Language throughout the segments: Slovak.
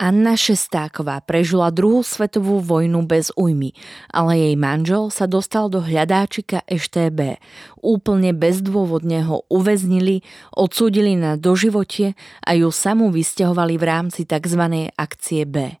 Anna Šestáková prežila druhú svetovú vojnu bez újmy, ale jej manžel sa dostal do hľadáčika EŠTB. Úplne bezdôvodne ho uväznili, odsúdili na doživotie a ju samú vysťahovali v rámci tzv. akcie B.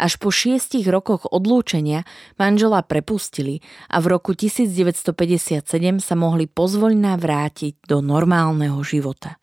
Až po šiestich rokoch odlúčenia manžela prepustili a v roku 1957 sa mohli pozvoľná vrátiť do normálneho života.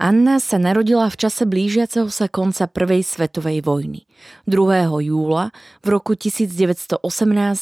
Anna sa narodila v čase blížiaceho sa konca Prvej svetovej vojny, 2. júla v roku 1918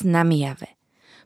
na Mijave.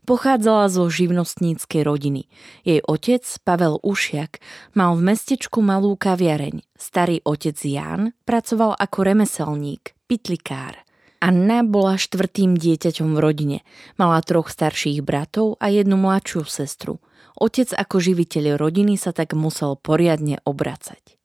Pochádzala zo živnostníckej rodiny. Jej otec, Pavel Ušiak, mal v mestečku malú kaviareň. Starý otec Ján pracoval ako remeselník, pitlikár. Anna bola štvrtým dieťaťom v rodine. Mala troch starších bratov a jednu mladšiu sestru – Otec ako živiteľ rodiny sa tak musel poriadne obracať.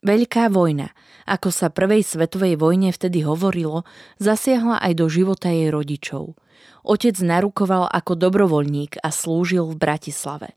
Veľká vojna, ako sa prvej svetovej vojne vtedy hovorilo, zasiahla aj do života jej rodičov. Otec narukoval ako dobrovoľník a slúžil v Bratislave.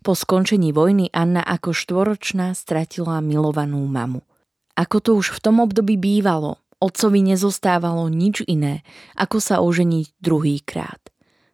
Po skončení vojny Anna ako štvoročná stratila milovanú mamu. Ako to už v tom období bývalo, otcovi nezostávalo nič iné, ako sa oženiť druhýkrát.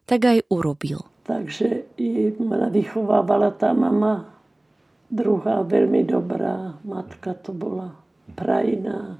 Tak aj urobil – Takže ma vychovávala tá mama, druhá veľmi dobrá matka to bola, prajná,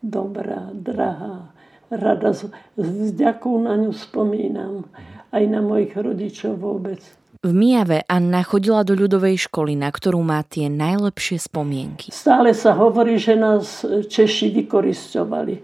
dobrá, drahá. Rada s vďakou na ňu spomínam, aj na mojich rodičov vôbec. V Mijave Anna chodila do ľudovej školy, na ktorú má tie najlepšie spomienky. Stále sa hovorí, že nás Češi vykoristovali.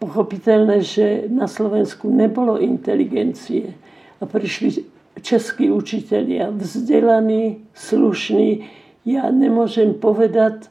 Pochopiteľné, že na Slovensku nebolo inteligencie a prišli českí učitelia, vzdelaní, slušní. Ja nemôžem povedať,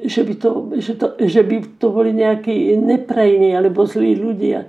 že by to, že to, že by to boli nejakí neprajní alebo zlí ľudia.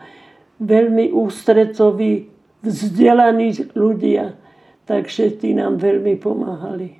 Veľmi ústretoví, vzdelaní ľudia. Takže tí nám veľmi pomáhali.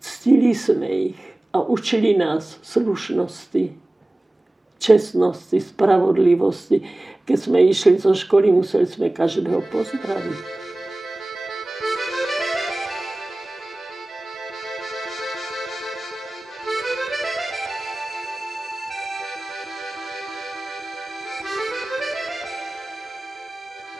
Ctili sme ich a učili nás slušnosti, čestnosti, spravodlivosti. Keď sme išli zo školy, museli sme každého pozdraviť.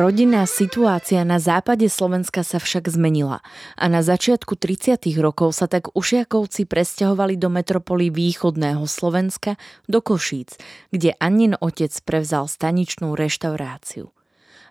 Rodinná situácia na západe Slovenska sa však zmenila a na začiatku 30. rokov sa tak Ušiakovci presťahovali do metropoly východného Slovenska do Košíc, kde Anin otec prevzal staničnú reštauráciu.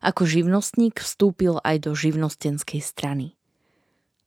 Ako živnostník vstúpil aj do živnostenskej strany.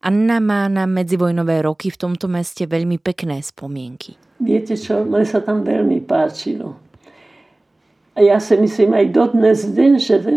Anna má na medzivojnové roky v tomto meste veľmi pekné spomienky. Viete čo, mne sa tam veľmi páčilo a ja si myslím aj dodnes deň, že ten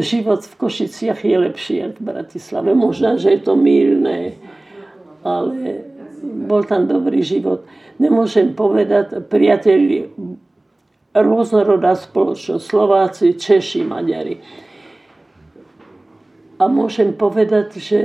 život v Košiciach je lepší ako v Bratislave. Možno, že je to mírne, ale bol tam dobrý život. Nemôžem povedať, priateľi, rôznorodá spoločnosť, Slováci, Češi, Maďari. A môžem povedať, že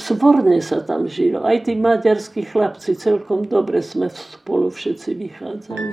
svorne sa tam žilo. Aj tí maďarskí chlapci celkom dobre sme spolu všetci vychádzali.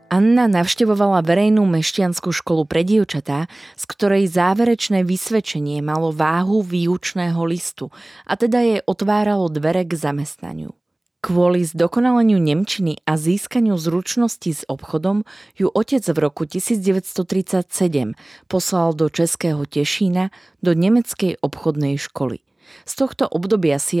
Anna navštevovala verejnú mešťanskú školu pre dievčatá, z ktorej záverečné vysvedčenie malo váhu výučného listu a teda jej otváralo dvere k zamestnaniu. Kvôli zdokonaleniu Nemčiny a získaniu zručnosti s obchodom ju otec v roku 1937 poslal do Českého Tešína do nemeckej obchodnej školy. Z tohto obdobia si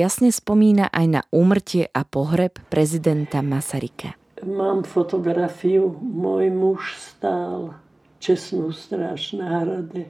jasne spomína aj na úmrtie a pohreb prezidenta Masaryka. Mám fotografiu, môj muž stál čestnú stráž na hrade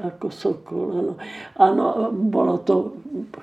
ako sokol. Áno. áno, bolo to,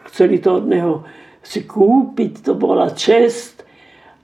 chceli to od neho si kúpiť, to bola čest,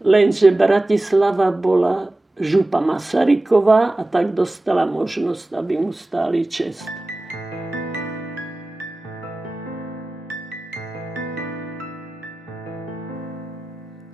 lenže Bratislava bola župa Masaryková a tak dostala možnosť, aby mu stáli čest.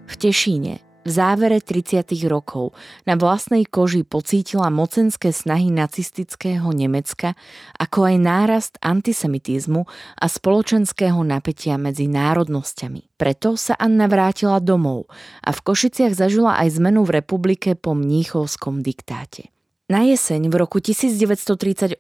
V Tešíne v závere 30. rokov na vlastnej koži pocítila mocenské snahy nacistického Nemecka, ako aj nárast antisemitizmu a spoločenského napätia medzi národnosťami. Preto sa Anna vrátila domov a v Košiciach zažila aj zmenu v republike po mníchovskom diktáte. Na jeseň v roku 1938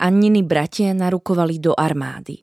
Anniny bratia narukovali do armády.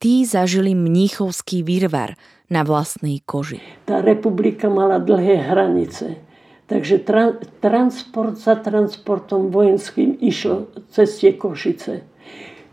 Tí zažili mníchovský výrvar – na vlastnej koži. Tá republika mala dlhé hranice. Takže tra- transport za transportom vojenským išlo cez tie Košice.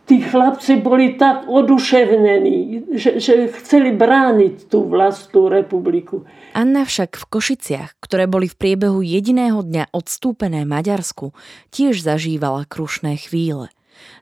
Tí chlapci boli tak oduševnení, že, že chceli brániť tú vlastnú republiku. Anna však v Košiciach, ktoré boli v priebehu jediného dňa odstúpené Maďarsku, tiež zažívala krušné chvíle.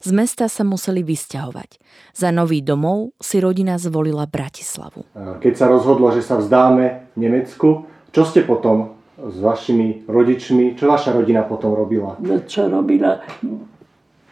Z mesta sa museli vysťahovať. Za nový domov si rodina zvolila Bratislavu. Keď sa rozhodlo, že sa vzdáme Nemecku, čo ste potom s vašimi rodičmi, čo vaša rodina potom robila? No čo robila?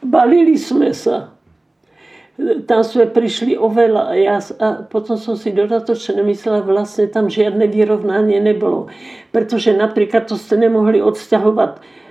Balili sme sa. Tam sme prišli oveľa a, ja, a potom som si dodatočne myslela, vlastne tam žiadne vyrovnanie nebolo. Pretože napríklad to ste nemohli odsťahovať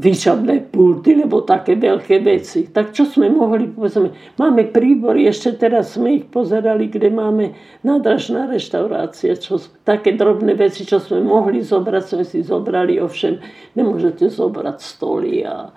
výšavné pulty, lebo také veľké veci. Tak čo sme mohli, povedzme, máme príbory, ešte teraz sme ich pozerali, kde máme nádražná reštaurácia, čo, také drobné veci, čo sme mohli zobrať, sme si zobrali, ovšem nemôžete zobrať stoly a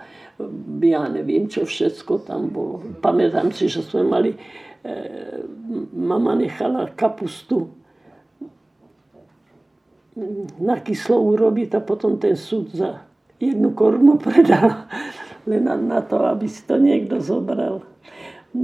ja neviem, čo všetko tam bolo. Pamätám si, že sme mali, e, mama nechala kapustu na kyslo urobiť a potom ten súd za jednu korunu predal len na to, aby si to niekto zobral.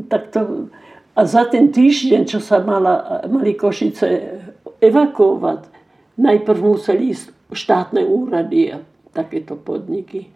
Tak to, a za ten týždeň, čo sa mala, mali Košice evakuovať, najprv museli ísť štátne úrady a takéto podniky.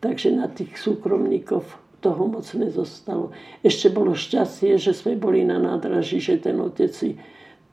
Takže na tých súkromníkov toho moc nezostalo. Ešte bolo šťastie, že sme boli na nádraží, že ten otec si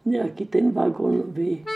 nejaký ten vagón vy.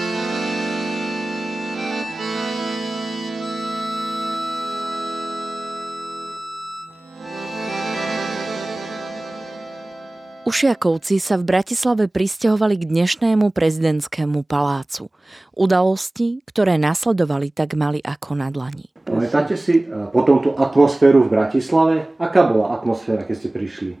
Ušiakovci sa v Bratislave pristahovali k dnešnému prezidentskému palácu. Udalosti, ktoré nasledovali, tak mali ako na dlani. Pamätáte si e, potom tú atmosféru v Bratislave? Aká bola atmosféra, keď ste prišli?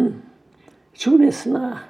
Hm. Čudesná.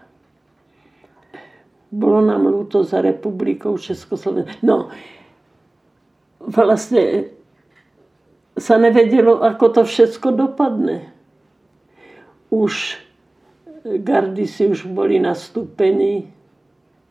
Bolo nám ľúto za republikou Československa. No, vlastne sa nevedelo, ako to všetko dopadne. Už gardy si už boli nastúpení.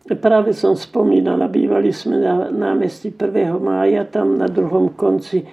Práve som spomínala, bývali sme na námestí 1. mája, tam na druhom konci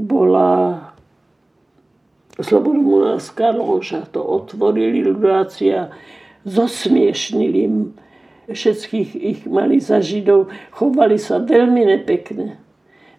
bola Slobodomurárska loža. To otvorili ľudácia, zosmiešnili všetkých ich mali za Židov, chovali sa veľmi nepekne.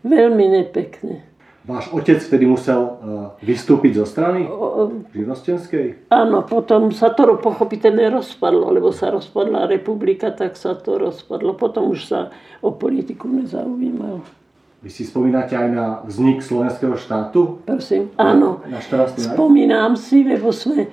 Veľmi nepekne. Váš otec vtedy musel uh, vystúpiť zo strany živnostenskej? Áno, potom sa to pochopiteľne rozpadlo, lebo sa rozpadla republika, tak sa to rozpadlo. Potom už sa o politiku nezaujímal. Vy si spomínate aj na vznik slovenského štátu? Prosím, áno. Na, na Spomínam si, lebo sme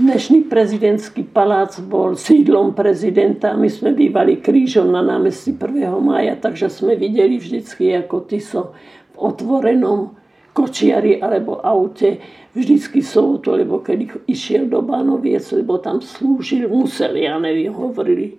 dnešný prezidentský palác bol sídlom prezidenta. My sme bývali krížom na námestí 1. maja, takže sme videli vždycky, ako Tiso v otvorenom kočiari alebo aute vždycky sobotu, lebo keď išiel do Bánoviec, lebo tam slúžil, museli, ja neviem, hovorili,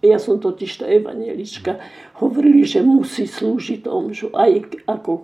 ja som totiž to evangelička, hovorili, že musí slúžiť omžu aj ako e,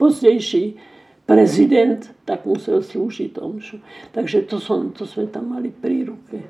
pozdejší prezident, tak musel slúžiť omžu. Takže to, som, to sme tam mali pri ruke.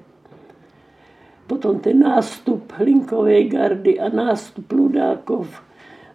Potom ten nástup Hlinkovej gardy a nástup ľudákov,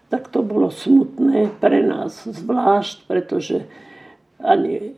tak to bolo smutné pre nás zvlášť, pretože ani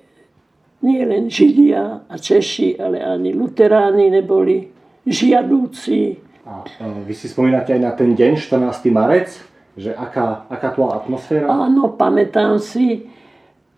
nie len Židia a Češi, ale ani Luteráni neboli žiadúci. A e, vy si spomínate aj na ten deň, 14. marec, že aká, aká bola atmosféra? Áno, pamätám si.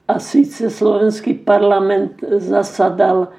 A síce slovenský parlament zasadal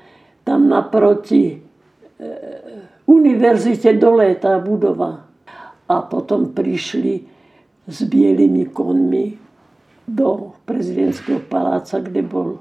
tam naproti e, univerzite dole, tá budova. A potom prišli s bielými konmi do prezidentského paláca, kde bol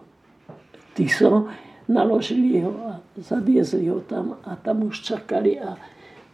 Tiso, naložili ho a zaviezli ho tam a tam už čakali a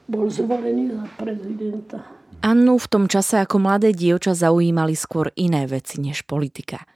bol zvolený za prezidenta. Annu v tom čase ako mladé dievča zaujímali skôr iné veci než politika.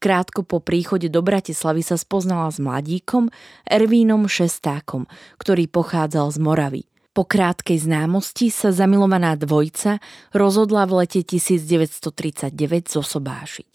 Krátko po príchode do Bratislavy sa spoznala s mladíkom Ervínom Šestákom, ktorý pochádzal z Moravy. Po krátkej známosti sa zamilovaná dvojca rozhodla v lete 1939 zosobášiť.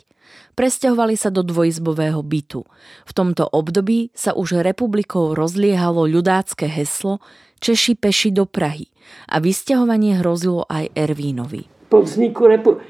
Presťahovali sa do dvojizbového bytu. V tomto období sa už republikou rozliehalo ľudácké heslo Češi peši do Prahy a vysťahovanie hrozilo aj Ervínovi. Po vzniku repu-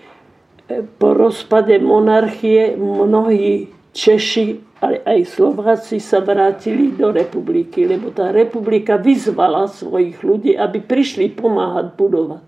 po rozpade monarchie mnohí Češi, ale aj Slováci sa vrátili do republiky, lebo tá republika vyzvala svojich ľudí, aby prišli pomáhať budovať.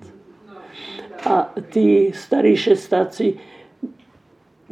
A tí starí šestáci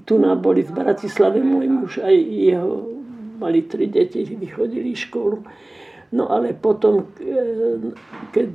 tu nám boli v Bratislave, môj muž aj jeho, mali tri deti, vychodili školu. No ale potom, e, keď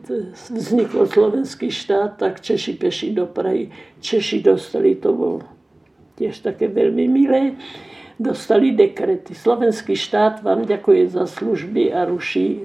vznikol slovenský štát, tak Češi peši do Prahy. Češi dostali, to bol tiež také veľmi milé, dostali dekrety. Slovenský štát vám ďakuje za služby a ruší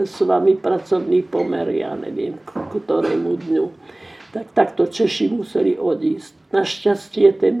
s vami pracovný pomer, ja neviem, ktorému dňu. Tak takto Češi museli odísť. Našťastie ten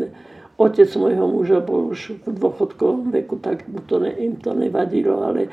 Otec môjho muža bol už v dôchodkovom veku, tak mu to ne, im to nevadilo, ale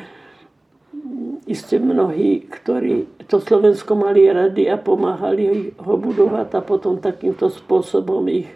iste mnohí, ktorí to Slovensko mali rady a pomáhali ho budovať a potom takýmto spôsobom ich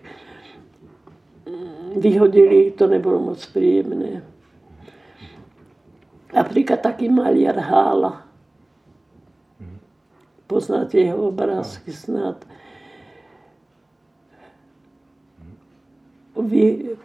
mm, vyhodili, to nebolo moc príjemné. Napríklad taký maliar Hála. Poznáte jeho obrázky snad. vy,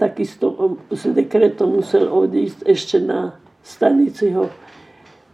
takisto s dekretom musel odísť ešte na stanici ho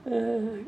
e,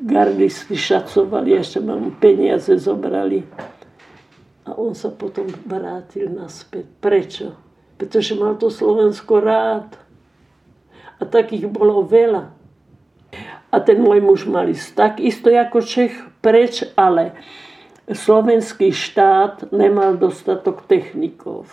gardisti šacovali, ešte mu peniaze zobrali. A on sa potom vrátil naspäť. Prečo? Pretože mal to Slovensko rád. A takých bolo veľa. A ten môj muž mal ísť tak isto ako Čech preč, ale slovenský štát nemal dostatok technikov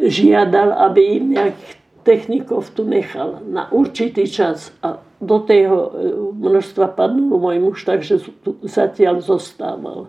žiadal, aby im nejakých technikov tu nechal na určitý čas. A do tého e, množstva padnul môj muž, takže tu zatiaľ zostával.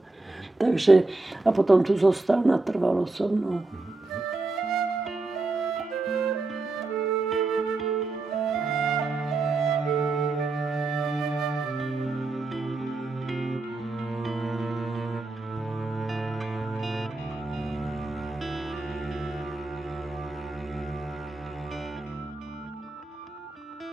Takže, a potom tu zostal natrvalo so mnou.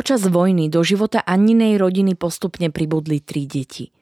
Počas vojny do života Aninej rodiny postupne pribudli tri deti.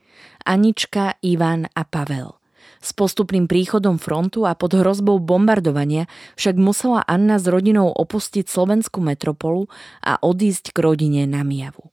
Anička, Ivan a Pavel. S postupným príchodom frontu a pod hrozbou bombardovania však musela Anna s rodinou opustiť slovenskú metropolu a odísť k rodine na Miavu.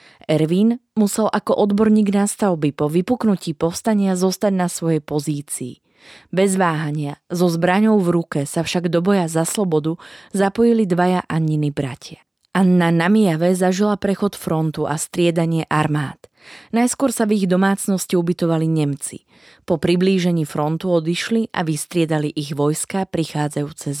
Ervín musel ako odborník na stavby po vypuknutí povstania zostať na svojej pozícii. Bez váhania, so zbraňou v ruke sa však do boja za slobodu zapojili dvaja Anniny bratia. Anna na Mijave zažila prechod frontu a striedanie armád. Najskôr sa v ich domácnosti ubytovali Nemci. Po priblížení frontu odišli a vystriedali ich vojska prichádzajúce z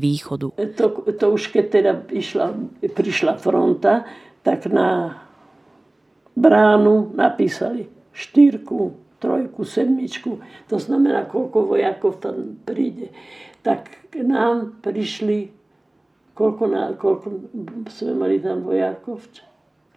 východu. To, to už keď teda išla, prišla fronta, tak na bránu napísali štyrku trojku, sedmičku, to znamená, koľko vojakov tam príde. Tak k nám prišli, koľko, na, koľko sme mali tam vojakov,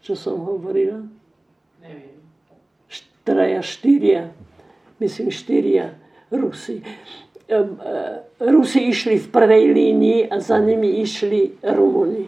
čo, som hovorila? Neviem. Traja, štyria, myslím štyria Rusi. E, Rusi išli v prvej línii a za nimi išli Rumuni.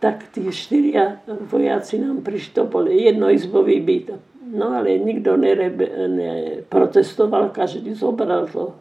Tak tí štyria vojaci nám prišli, to bol jednoizbový byt No ale nikto neprotestoval, každý zobral to,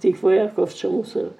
tých vojakov, čo musel.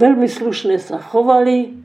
Veľmi slušne sa chovali,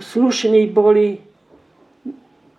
slušní boli,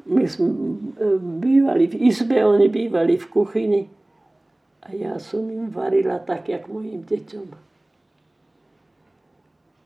my sme e, bývali v izbe, oni bývali v kuchyni. A ja som im varila tak, jak mojim deťom.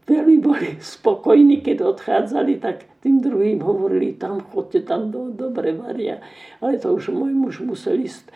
Veľmi boli spokojní, keď odchádzali, tak tým druhým hovorili, tam chodte, tam do, dobre varia. Ale to už môj muž musel ísť,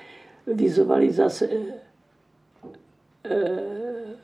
vyzovali zase e,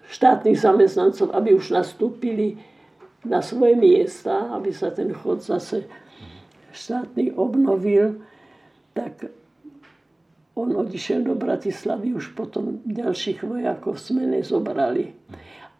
štátnych zamestnancov, aby už nastúpili na svoje miesta, aby sa ten chod zase štátny obnovil, tak on odišiel do Bratislavy, už potom ďalších vojakov sme nezobrali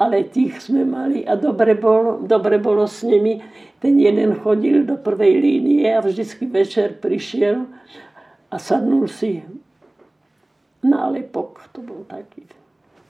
ale tých sme mali a dobre bolo, dobre bolo s nimi. Ten jeden chodil do prvej línie a vždycky večer prišiel a sadnul si nálepok. To bol taký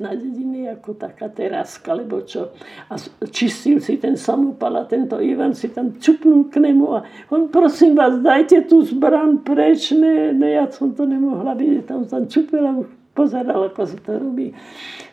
na dediny ako taká teraska, lebo čo. A čistil si ten samopal a tento Ivan si tam čupnul k nemu a on, prosím vás, dajte tú zbran preč. Ne, ne, ja som to nemohla vidieť, tam som čupila pozeral, ako sa to robí.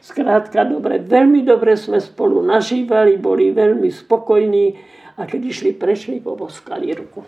Skrátka, dobre, veľmi dobre sme spolu nažívali, boli veľmi spokojní a keď išli, prešli, poboskali ruku.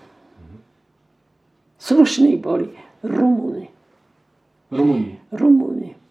Slušní boli. Rumúni. Rumúni. Rumúni.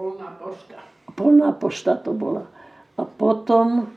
Polná pošta. Polná pošta to bola. A potom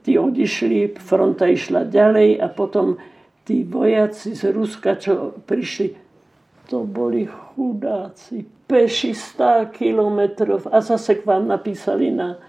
tí odišli, fronta išla ďalej a potom tí vojaci z Ruska, čo prišli, to boli chudáci, peši 100 kilometrov a zase k vám napísali na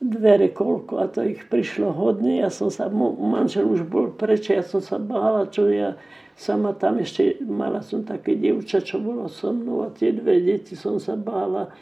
dvere koľko a to ich prišlo hodne. Ja som sa, manžel už bol preč, ja som sa bála, čo ja sama tam ešte mala som také dievča, čo bolo so mnou a tie dve deti som sa bála.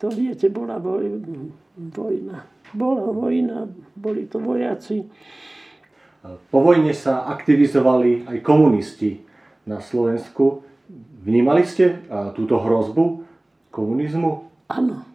To viete, bola vojna. Bola vojna, boli to vojaci. Po vojne sa aktivizovali aj komunisti na Slovensku. Vnímali ste túto hrozbu komunizmu? Áno.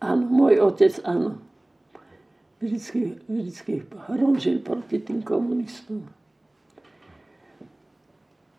Áno, môj otec áno. Vždycky, vždycky hromžil proti tým komunistom.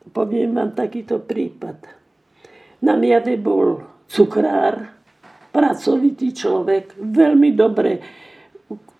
Poviem vám takýto prípad. Na Miave bol cukrár, pracovitý človek, veľmi dobre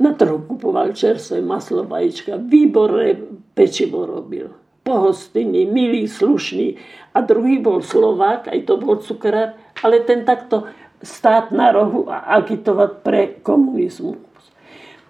na trhu kupoval čerstvé maslo, vajíčka, výborné pečivo robil pohostinný, milý, slušný. A druhý bol Slovák, aj to bol cukrár, ale ten takto stát na rohu a agitovať pre komunizmus.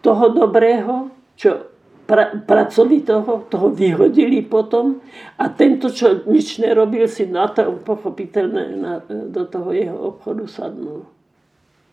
Toho dobrého, čo pra, pracovitého, toho vyhodili potom a tento, čo nič nerobil, si na to pochopiteľné na, do toho jeho obchodu sadnul.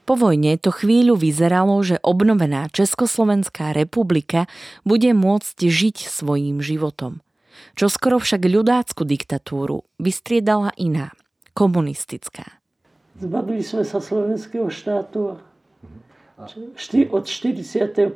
Po vojne to chvíľu vyzeralo, že obnovená Československá republika bude môcť žiť svojím životom. Čo skoro však ľudácku diktatúru vystriedala iná, komunistická. Zbavili sme sa slovenského štátu od 45.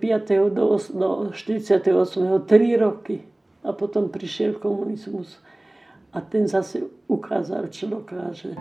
do 48. 3 roky. A potom prišiel komunizmus. A ten zase ukázal, čo dokáže.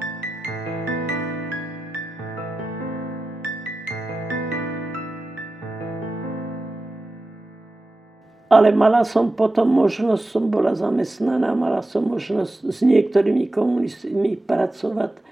Ale mala som potom možnosť, som bola zamestnaná, mala som možnosť s niektorými komunistmi pracovať.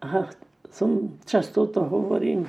A som často to hovorím.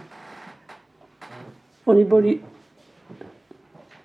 Oni boli,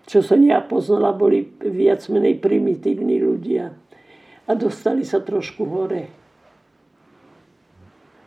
čo som ja poznala, boli viac menej primitívni ľudia. A dostali sa trošku hore.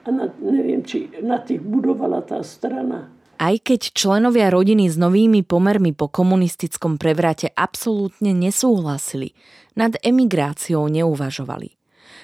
A na, neviem, či na tých budovala tá strana aj keď členovia rodiny s novými pomermi po komunistickom prevrate absolútne nesúhlasili, nad emigráciou neuvažovali.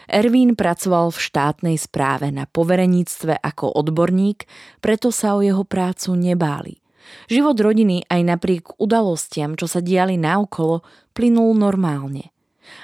Ervín pracoval v štátnej správe na povereníctve ako odborník, preto sa o jeho prácu nebáli. Život rodiny aj napriek udalostiam, čo sa diali naokolo, plynul normálne.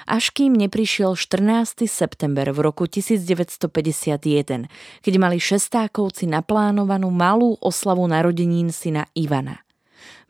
Až kým neprišiel 14. september v roku 1951, keď mali šestákovci naplánovanú malú oslavu narodenín syna Ivana.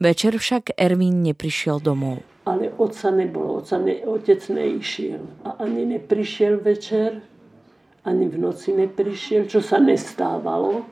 Večer však Ervín neprišiel domov. Ale otca nebolo, otca ne, otec neišiel. A ani neprišiel večer, ani v noci neprišiel, čo sa nestávalo.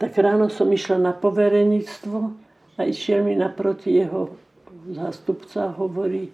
Tak ráno som išla na poverenictvo a išiel mi naproti jeho zástupca a hovorí,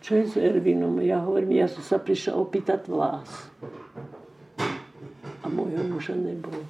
čo je s Ervinom? Ja hovorím, ja som sa prišla opýtať vás. A môjho muža nebolo.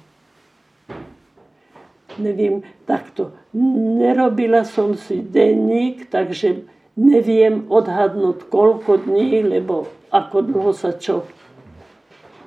Neviem, takto. Nerobila som si denník, takže neviem odhadnúť koľko dní, lebo ako dlho sa čo,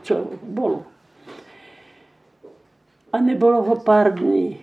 čo bolo. A nebolo ho pár dní.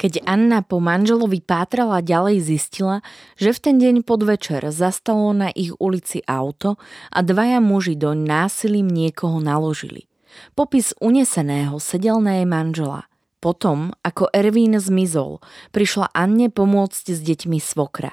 Keď Anna po manželovi pátrala ďalej, zistila, že v ten deň podvečer zastalo na ich ulici auto a dvaja muži doň násilím niekoho naložili. Popis uneseného sedel na jej manžela. Potom, ako Ervín zmizol, prišla Anne pomôcť s deťmi svokra.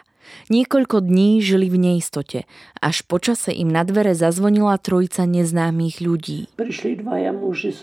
Niekoľko dní žili v neistote, až počase im na dvere zazvonila trojica neznámych ľudí. Prišli dvaja muži z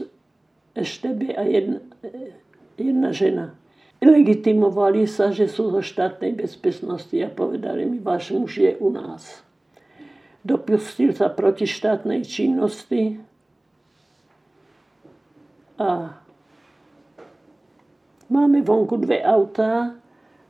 Eštebe a jedna, jedna žena legitimovali sa, že sú zo štátnej bezpečnosti a povedali mi, váš muž je u nás. Dopustil sa proti štátnej činnosti a máme vonku dve autá.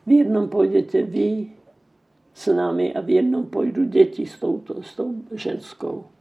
V jednom pôjdete vy s nami a v jednom pôjdu deti s, touto, s tou ženskou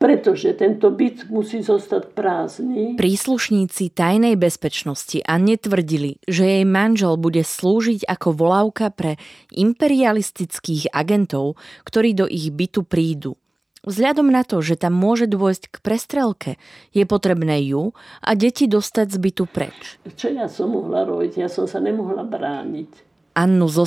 pretože tento byt musí zostať prázdny. Príslušníci tajnej bezpečnosti a netvrdili, že jej manžel bude slúžiť ako volávka pre imperialistických agentov, ktorí do ich bytu prídu. Vzhľadom na to, že tam môže dôjsť k prestrelke, je potrebné ju a deti dostať z bytu preč. Čo ja som mohla robiť? Ja som sa nemohla brániť. Annu so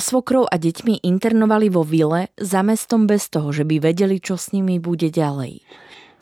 svokrou a deťmi internovali vo vile za mestom bez toho, že by vedeli, čo s nimi bude ďalej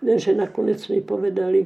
že nakoniec mi povedali,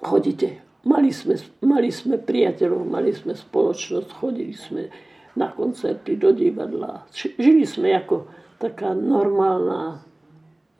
chodite. Mali sme, mali sme priateľov, mali sme spoločnosť, chodili sme na koncerty, do divadla. Žili sme ako taká normálna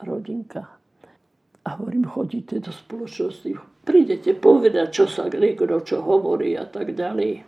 rodinka. A hovorím, chodíte do spoločnosti, prídete povedať, čo sa niekto čo hovorí a tak ďalej.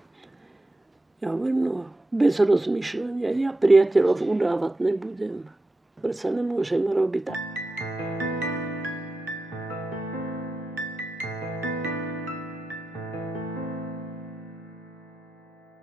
Ja hovorím, no bez rozmýšľania, ja priateľov udávať nebudem. Prečo nemôžem robiť tak.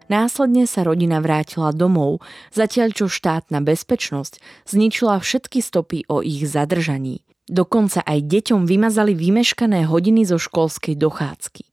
Následne sa rodina vrátila domov, zatiaľ čo štátna bezpečnosť zničila všetky stopy o ich zadržaní. Dokonca aj deťom vymazali vymeškané hodiny zo školskej dochádzky.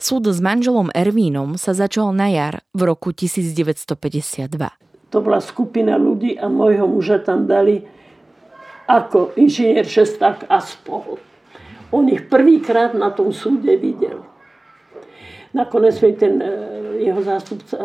Súd s manželom Ervínom sa začal na jar v roku 1952. To bola skupina ľudí a môjho muža tam dali ako inžinier šesták a spol. On ich prvýkrát na tom súde videl. Nakoniec mi ten e, jeho zástupca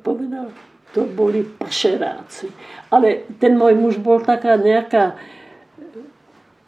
povedal, to boli pašeráci. Ale ten môj muž bol taká nejaká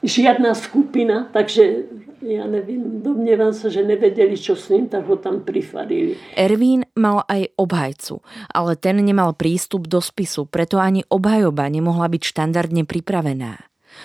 žiadna skupina, takže ja neviem, domnievam sa, že nevedeli, čo s ním, tak ho tam prifarili. Ervín mal aj obhajcu, ale ten nemal prístup do spisu, preto ani obhajoba nemohla byť štandardne pripravená.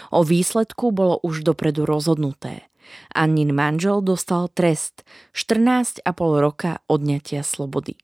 O výsledku bolo už dopredu rozhodnuté. Annin manžel dostal trest 14,5 roka odňatia slobody.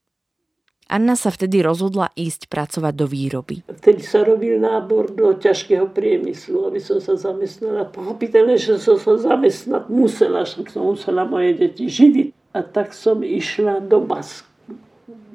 Anna sa vtedy rozhodla ísť pracovať do výroby. Vtedy sa robil nábor do ťažkého priemyslu, aby som sa zamestnala. Pochopiteľne, že som sa zamestnať musela, že som musela moje deti živiť. A tak som išla do Basky.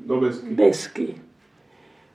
Do Besky. Besky.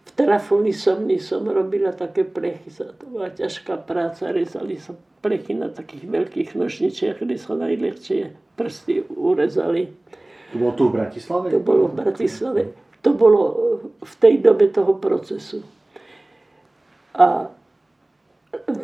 V trafonisobni som robila také plechy. To bola ťažká práca, rezali sa plechy na takých veľkých nožničiach, kde sa najľahšie prsty urezali. To bolo tu v Bratislave? To bolo v Bratislave. To bolo eh, v tej dobe toho procesu. A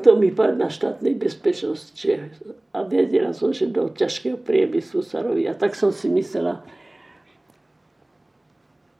to mi povedal na štátnej bezpečnosti. A vedela som, že do ťažkého priemyslu sa robí. A tak som si myslela,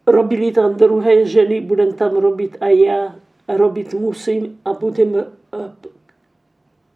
robili tam druhé ženy, budem tam robiť aj ja. Robiť musím a budem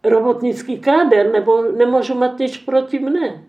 robotnický káder, nebo nemôžu mať nič proti mne.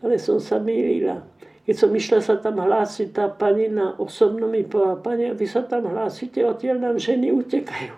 Ale som sa mýlila. Keď som išla sa tam hlásiť, tá pani na osobnom mi povedala, pani, vy sa tam hlásite, odtiaľ nám ženy utekajú.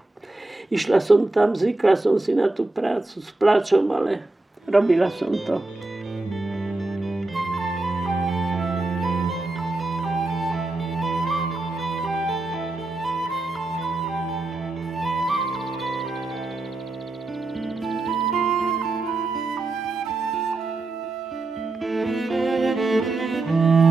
Išla som tam, zvykla som si na tú prácu s pláčom, ale robila som to.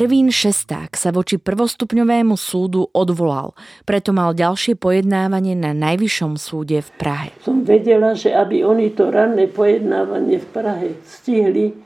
Ervín Šesták sa voči prvostupňovému súdu odvolal, preto mal ďalšie pojednávanie na Najvyššom súde v Prahe. Som vedela, že aby oni to ranné pojednávanie v Prahe stihli,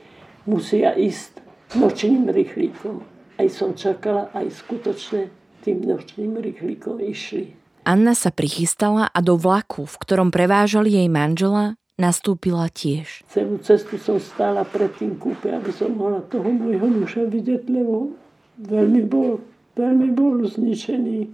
musia ísť nočným rýchlíkom. Aj som čakala, aj skutočne tým nočným rýchlíkom išli. Anna sa prichystala a do vlaku, v ktorom prevážali jej manžela, nastúpila tiež. Celú cestu som stála pred tým kúpe, aby som mohla toho môjho muža vidieť, lebo veľmi bol, veľmi bol zničený.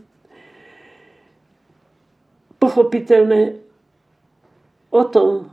Pochopiteľné o tom,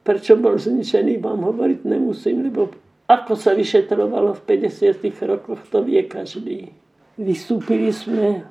prečo bol zničený, vám hovoriť nemusím, lebo ako sa vyšetrovalo v 50. rokoch, to vie každý. Vystúpili sme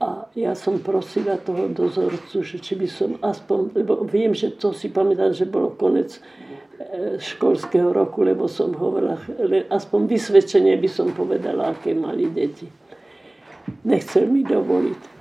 a ja som prosila toho dozorcu, že či by som aspoň, lebo viem, že to si pamätám, že bolo konec e, školského roku, lebo som hovorila, aspoň vysvedčenie by som povedala, aké mali deti. Nechcel mi dovoliť.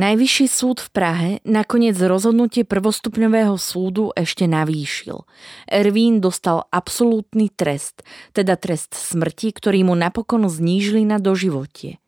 Najvyšší súd v Prahe nakoniec rozhodnutie prvostupňového súdu ešte navýšil. Ervín dostal absolútny trest, teda trest smrti, ktorý mu napokon znížili na doživotie.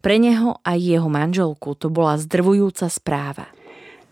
Pre neho a jeho manželku to bola zdrvujúca správa.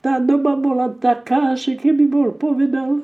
Tá doba bola taká, že keby bol povedal,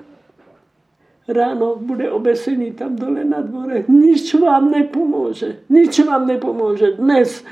ráno bude obesený tam dole na dvore. Nič vám nepomôže. Nič vám nepomôže. Dnes,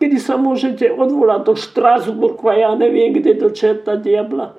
kedy sa môžete odvolať do Štrasburku a ja neviem, kde do čerta diabla.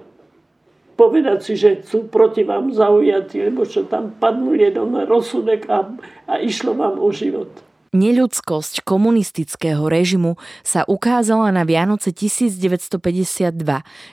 Povedať si, že sú proti vám zaujatí, lebo čo tam padnú jeden rozsudek a, a išlo vám o život. Neľudskosť komunistického režimu sa ukázala na Vianoce 1952,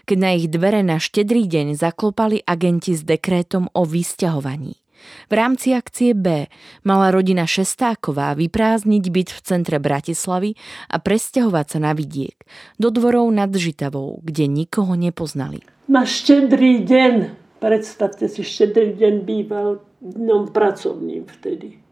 keď na ich dvere na štedrý deň zaklopali agenti s dekrétom o vysťahovaní. V rámci akcie B mala rodina Šestáková vyprázdniť byt v centre Bratislavy a presťahovať sa na vidiek, do dvorov nad Žitavou, kde nikoho nepoznali. Na štedrý deň, predstavte si, štedrý deň býval dňom pracovným vtedy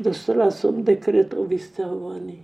Dostala som dekret o vysťahovaní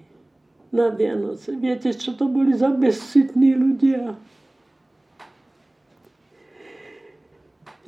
na Vianoce. Viete, čo to boli za bezcitní ľudia?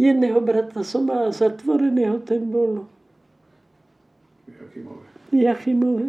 Jedného brata som mala zatvoreného, ten bol Jachimové. Jachimové.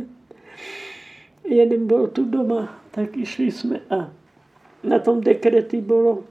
Jeden bol tu doma, tak išli sme a na tom dekrety bolo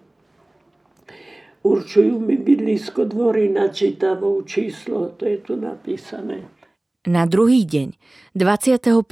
určujú mi bydlisko dvory na Čitavou číslo, to je tu napísané. Na druhý deň, 25.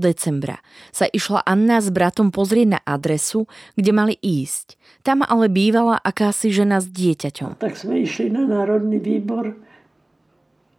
decembra, sa išla Anna s bratom pozrieť na adresu, kde mali ísť. Tam ale bývala akási žena s dieťaťom. Tak sme išli na Národný výbor,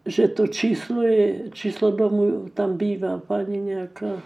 že to číslo je, číslo domu tam býva pani nejaká.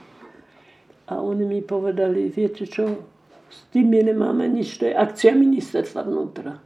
A oni mi povedali, viete čo, s tým my nemáme nič, to je akcia ministerstva vnútra.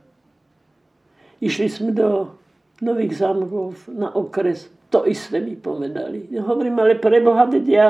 Išli sme do Nových zámkov na okres to isté mi povedali. Hovorím, ale pre Boha, veď ja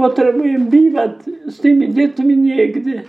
potrebujem bývať s tými deťmi niekde.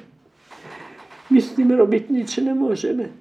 My s tým robiť nič nemôžeme.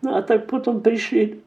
No a tak potom prišli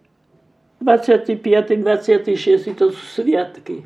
25. 26. to sú sviatky.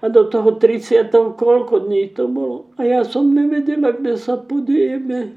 A do toho 30. koľko dní to bolo. A ja som nevedela, kde sa podejeme.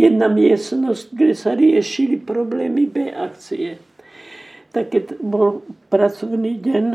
Jedna miestnosť, kde sa riešili problémy B akcie tak keď bol pracovný deň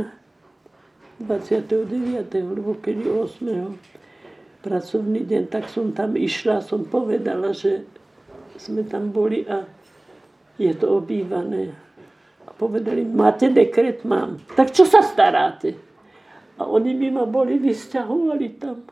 29. alebo kedy 8. pracovný deň, tak som tam išla, som povedala, že sme tam boli a je to obývané. A povedali, máte dekret? Mám. Tak čo sa staráte? A oni by ma boli vysťahovali tam.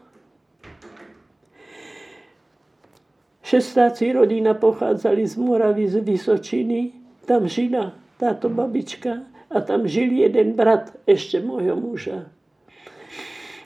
Šestáci rodina pochádzali z Moravy, z Vysočiny. Tam žila táto babička a tam žil jeden brat ešte môjho muža.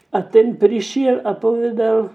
A ten prišiel a povedal,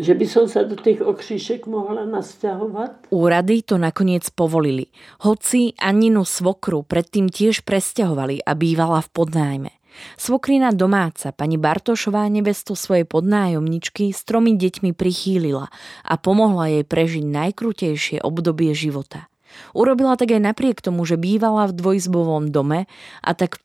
že by som sa do tých okříšek mohla nasťahovať. Úrady to nakoniec povolili, hoci Aninu svokru predtým tiež presťahovali a bývala v podnájme. Svokrina domáca pani Bartošová nevestu svojej podnájomničky s tromi deťmi prichýlila a pomohla jej prežiť najkrutejšie obdobie života. Urobila tak aj napriek tomu, že bývala v dvojizbovom dome a tak v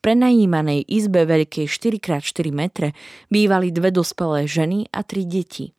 prenajímanej izbe veľkej 4x4 metre bývali dve dospelé ženy a tri deti.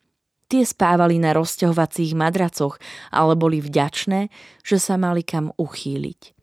Tie spávali na rozťahovacích madracoch, ale boli vďačné, že sa mali kam uchýliť.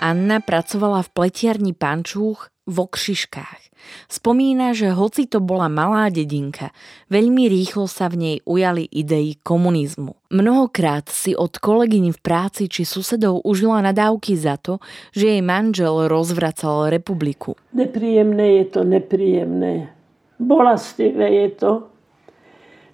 Anna pracovala v pletiarni Pančúch v Okšiškách. Spomína, že hoci to bola malá dedinka, veľmi rýchlo sa v nej ujali idei komunizmu. Mnohokrát si od kolegyň v práci či susedov užila nadávky za to, že jej manžel rozvracal republiku. Nepríjemné je to, nepríjemné. Bolastivé je to,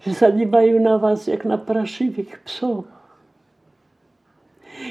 že sa dívajú na vás jak na prašivých psov.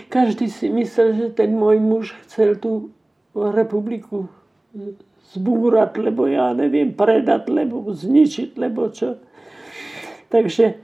Každý si myslel, že ten môj muž chcel tú republiku zbúrať, lebo ja neviem, predať, lebo zničiť, lebo čo. Takže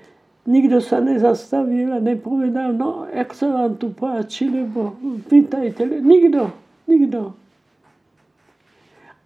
nikto sa nezastavil a nepovedal, no, jak sa vám tu páči, lebo pýtajte. Nikto, nikto.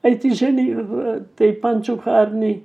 Aj tí ženy v tej pančuchárni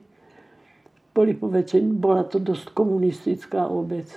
boli povečení, bola to dosť komunistická obec.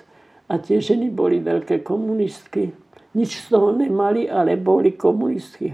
A tie ženy boli veľké komunistky nič z toho nemali, ale boli komunisti.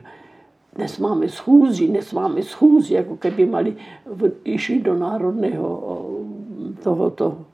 Dnes máme schúzi, dnes máme schúzi, ako keby mali, išli do národného tohoto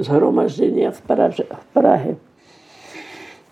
zhromaždenia v Prahe. V Prahe.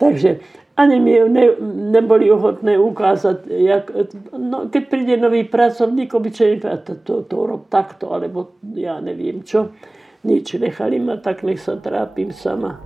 Takže ani mi ne, neboli ochotné ukázať, jak, no, keď príde nový pracovník, obyčajne to, to, to rob takto, alebo ja neviem čo. Nič, nechali ma tak, nech sa trápim sama.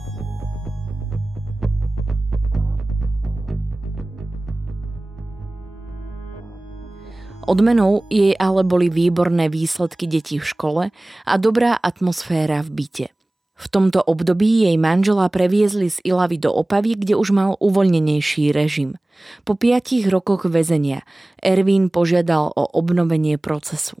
Odmenou jej ale boli výborné výsledky detí v škole a dobrá atmosféra v byte. V tomto období jej manžela previezli z Ilavy do Opavy, kde už mal uvoľnenejší režim. Po piatich rokoch väzenia Ervín požiadal o obnovenie procesu.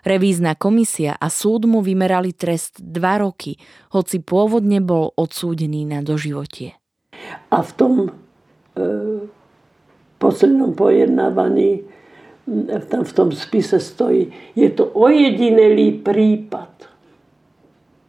Revízna komisia a súd mu vymerali trest 2 roky, hoci pôvodne bol odsúdený na doživotie. A v tom e, poslednom pojednávaní tam v tom spise stojí, je to ojedinelý prípad,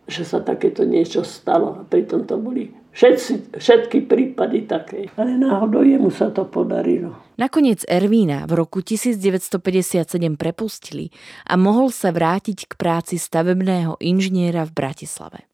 že sa takéto niečo stalo. A pritom to boli všetci, všetky prípady také. Ale náhodou jemu sa to podarilo. Nakoniec Ervína v roku 1957 prepustili a mohol sa vrátiť k práci stavebného inžiniera v Bratislave.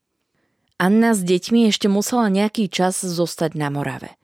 Anna s deťmi ešte musela nejaký čas zostať na Morave.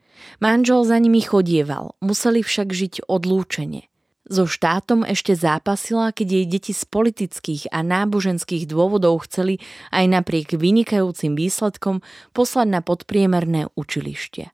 Manžel za nimi chodieval, museli však žiť odlúčenie. So štátom ešte zápasila, keď jej deti z politických a náboženských dôvodov chceli aj napriek vynikajúcim výsledkom poslať na podpriemerné učilište.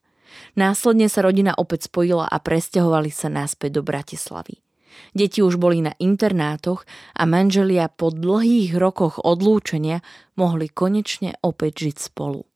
Následne sa rodina opäť spojila a presťahovali sa naspäť do Bratislavy. Deti už boli na internátoch a manželia po dlhých rokoch odlúčenia mohli konečne opäť žiť spolu.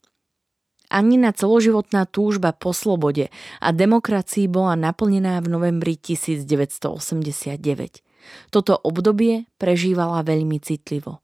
Anina celoživotná túžba po slobode a demokracii bola naplnená v novembri 1989. Toto obdobie prežívala veľmi citlivo.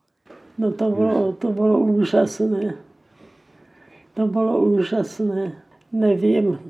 No to bolo, to bolo úžasné. To bolo úžasné. Neviem,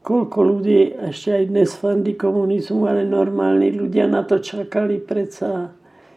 koľko ľudí ešte aj dnes fandí komunizmu, ale normálni ľudia na to čakali predsa.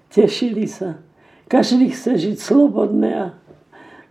Tešili sa. Každý chce žiť slobodné a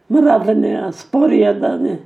mravné a sporiadané.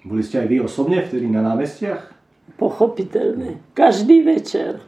Boli ste aj vy osobne vtedy na námestiach? Pochopiteľne. Každý večer.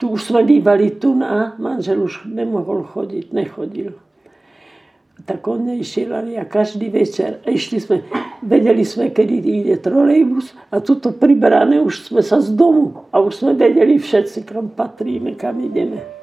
Tu už sme bývali tu na, manžel už nemohol chodiť, nechodil. Tak on nešiel, ale ja každý večer. A išli sme, vedeli sme, kedy ide trolejbus a tuto priberané už sme sa z domu. A už sme vedeli všetci, kam patríme, kam ideme.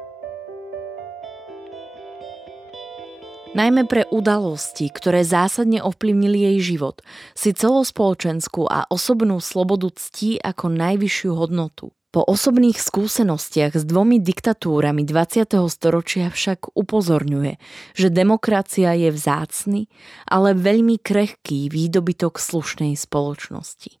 Najmä pre udalosti, ktoré zásadne ovplyvnili jej život, si celospoločenskú a osobnú slobodu ctí ako najvyššiu hodnotu. Po osobných skúsenostiach s dvomi diktatúrami 20. storočia však upozorňuje, že demokracia je vzácny, ale veľmi krehký výdobytok slušnej spoločnosti.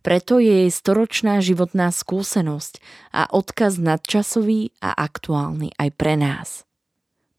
Preto je jej storočná životná skúsenosť a odkaz nadčasový a aktuálny aj pre nás.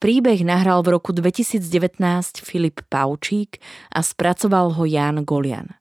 Príbeh nahral v roku 2019 Filip Paučík a spracoval ho Jan Golian.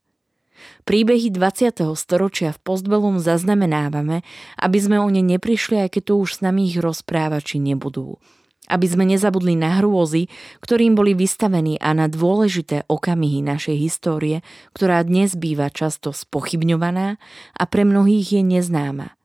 Príbehy 20. storočia v Postbelum zaznamenávame, aby sme o ne neprišli, aj keď tu už s nami ich rozprávači nebudú. Aby sme nezabudli na hrôzy, ktorým boli vystavení a na dôležité okamihy našej histórie, ktorá dnes býva často spochybňovaná a pre mnohých je neznáma.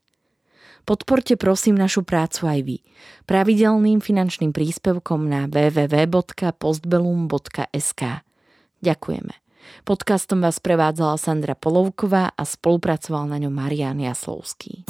Podporte prosím našu prácu aj vy. Pravidelným finančným príspevkom na www.postbelum.sk. Ďakujeme. Podcastom vás prevádzala Sandra Polovková a spolupracoval na ňom Marian Jaslovský.